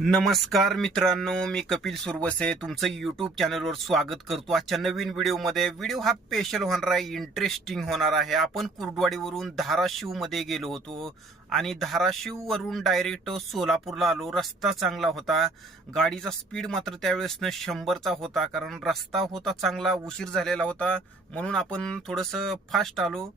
नमस्कार मित्रांनो मी कपिल सुरवसे तुमचं यूट्यूब चॅनलवर स्वागत करतो. आजच्या नवीन व्हिडिओमध्ये व्हिडिओ हा स्पेशल होणार आहे इंटरेस्टिंग होणार आहे. आपण कुर्डवाडीवरून धाराशिवमध्ये गेलो होतो आणि धाराशिववरून डायरेक्ट सोलापूरला आलो. रस्ता चांगला होता. गाडीचा स्पीड मात्र त्यावेळेसनं शंभरचा होता कारण रस्ता होता चांगला उशीर झालेला होता. म्हणून आपण थोडंसं फास्ट आलो.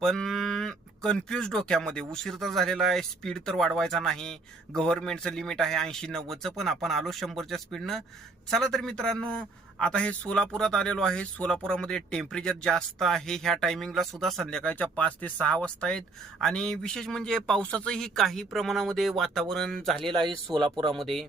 पण कन्फ्यूज डोक्यामध्ये उशीर तर झालेला आहे स्पीड तर वाढवायचा नाही गव्हर्नमेंटचं लिमिट आहे ऐंशी नव्वदचं पण आपण आलो शंभरच्या स्पीडनं चला तर मित्रांनो आता हे सोलापुरात आलेलो आहे. सोलापुरामध्ये टेम्परेचर जास्त आहे. ह्या टायमिंगला सुद्धा संध्याकाळच्या पाच ते सहा वाजता आहेत. आणि विशेष म्हणजे पावसाचंही काही प्रमाणामध्ये वातावरण झालेलं आहे सोलापुरामध्ये.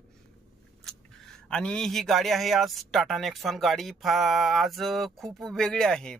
आणि ही गाडी आहे आज टाटा नेक्सॉन गाडी. फा आज खूप वेगळी आहे.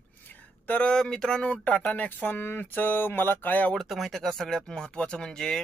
तर मित्रांनो टाटा नेक्सॉनचं मला काय आवडतं माहिती आहे का? सगळ्यात महत्त्वाचं म्हणजे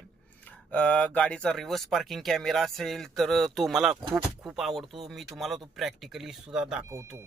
गाडीचा रिव्हर्स पार्किंग कॅमेरा असेल तर तो मला खूप खूप आवडतो. मी तुम्हाला तो प्रॅक्टिकली सुद्धा दाखवतो.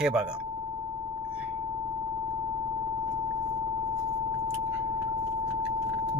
हे बघा.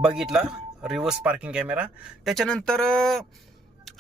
बघितला? Reverse parking camera. त्याच्यानंतर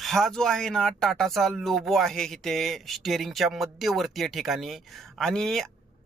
हा जो आहे ना टाटाचा लोबो आहे इथे स्टेअरिंगच्या मध्यवर्तीय ठिकाणी. आणि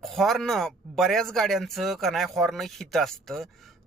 हॉर्न बऱ्याच गाड्यांचं का नाही हॉर्न हित असतं.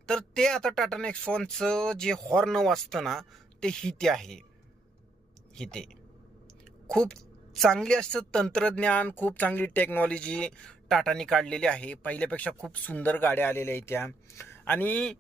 तर ते आता टाटा नेक्सॉनचं जे हॉर्न वाजतं ना ते हिते आहे. हिते. खूप चांगली असं तंत्रज्ञान खूप चांगली टेक्नॉलॉजी टाटाने काढलेली आहे. पहिल्यापेक्षा खूप सुंदर गाड्या आलेल्या आहेत त्या. आणि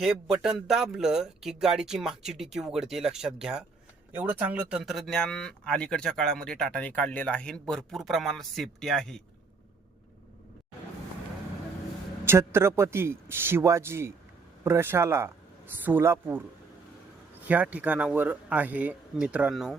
हे बटन दाबलं की गाडीची मागची डिकी उघडते लक्षात घ्या. एवढं चांगलं तंत्रज्ञान अलीकडच्या काळामध्ये टाटाने काढलेलं आहे. भरपूर प्रमाणात सेफ्टी आहे. छत्रपती शिवाजी प्रशाला सोलापूर ह्या ठिकाणावर आहे मित्रांनो.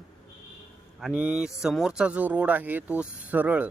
आणि समोरचा जो रोड आहे तो सरळ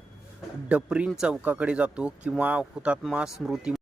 डपरीन चौकाकडे जातो किंवा हुतात्मा स्मृती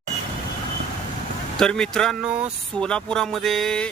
तर मित्रांनो सोलापुरामध्ये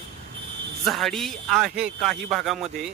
झाडी आहे काही भागामध्ये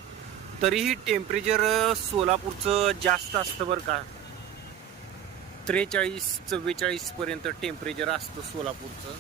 तरीही टेम्परेचर सोलापूरचं जास्त असतं बरं का. त्रेचाळीस चव्वेचाळीस पर्यंत टेम्परेचर असतं सोलापूरचं.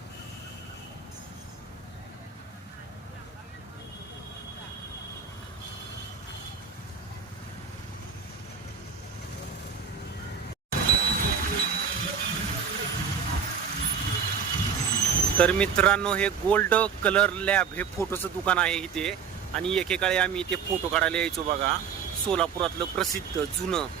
तर मित्रांनो हे गोल्ड कलर लॅब हे फोटोचं दुकान आहे इथे. आणि एकेकाळी आम्ही इथे फोटो काढायला यायचो बघा. सोलापुरातलं प्रसिद्ध जुनं.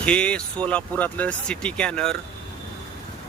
हे सोलापुरातलं सिटी कॅनर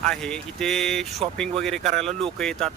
आहे. इथे शॉपिंग वगैरे करायला लोक येतात.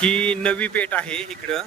ही नवी पेठ आहे इकडं.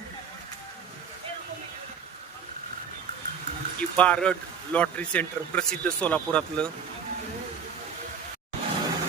ही बारड लॉटरी सेंटर प्रसिद्ध सोलापुरातलं.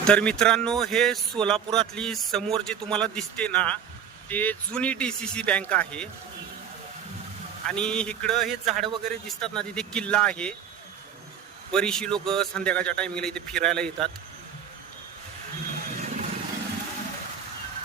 तर मित्रांनो हे सोलापुरातली समोर जे तुम्हाला दिसते ना ते जुनी डी सी सी बँक आहे. आणि इकडं हे झाड वगैरे दिसतात ना तिथे किल्ला आहे. बरीचशी लोक संध्याकाळच्या टायमिंगला इथे फिरायला येतात.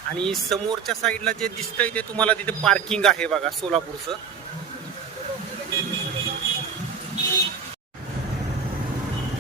आणि समोरच्या साईडला जे दिसतंय ते तुम्हाला तिथे पार्किंग आहे बघा सोलापूरचं.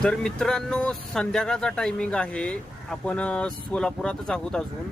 तर मित्रांनो संध्याकाळचा टायमिंग आहे. आपण सोलापुरातच आहोत अजून.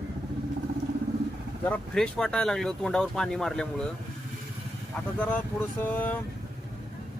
जरा फ्रेश वाटायला लागलं तोंडावर पाणी मारल्यामुळं. आता जरा थोडंसं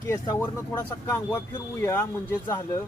केसावरनं थोडासा कांगवा फिरवूया म्हणजे झालं.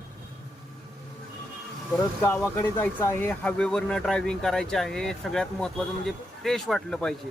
परत गावाकडे जायचं आहे हायवेवरनं ड्रायव्हिंग करायची आहे सगळ्यात महत्वाचं म्हणजे फ्रेश वाटलं पाहिजे.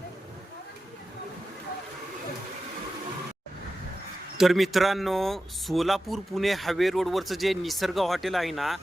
तर मित्रांनो सोलापूर पुणे हायवे रोडवरचं जे निसर्ग हॉटेल आहे ना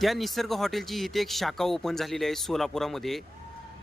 त्या निसर्ग हॉटेलची इथे एक शाखा ओपन झालेली आहे सोलापुरामध्ये.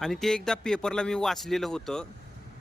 आणि ते एकदा पेपरला मी वाचलेलं होतं.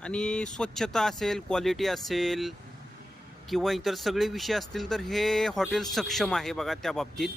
आणि स्वच्छता असेल क्वालिटी असेल किंवा इतर सगळे विषय असतील तर हे हॉटेल सक्षम आहे बघा त्या बाबतीत.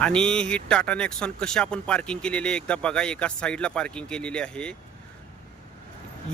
आणि ही टाटा नेक्सॉन कशी आपण पार्किंग केलेली आहे एकदा बघा एका साईडला पार्किंग केलेली आहे.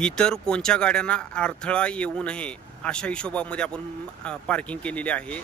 इतर कोणत्या गाड्यांना अडथळा येऊ नये अशा हिशोबामध्ये आपण पार्किंग केलेली आहे.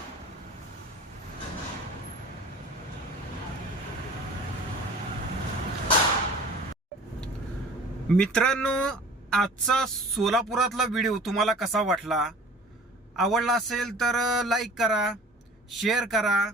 मित्रांनो आजचा सोलापुरातला व्हिडिओ तुम्हाला कसा वाटला? आवडला असेल तर लाईक करा शेअर करा.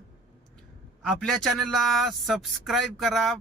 आपल्या चॅनलला सबस्क्राईब करा.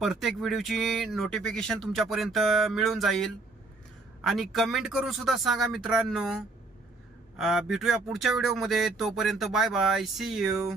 प्रत्येक व्हिडिओची नोटिफिकेशन तुमच्यापर्यंत मिळून जाईल. आणि कमेंट करून सुद्धा सांगा मित्रांनो. भेटूया पुढच्या व्हिडिओमध्ये. तोपर्यंत बाय बाय सी यू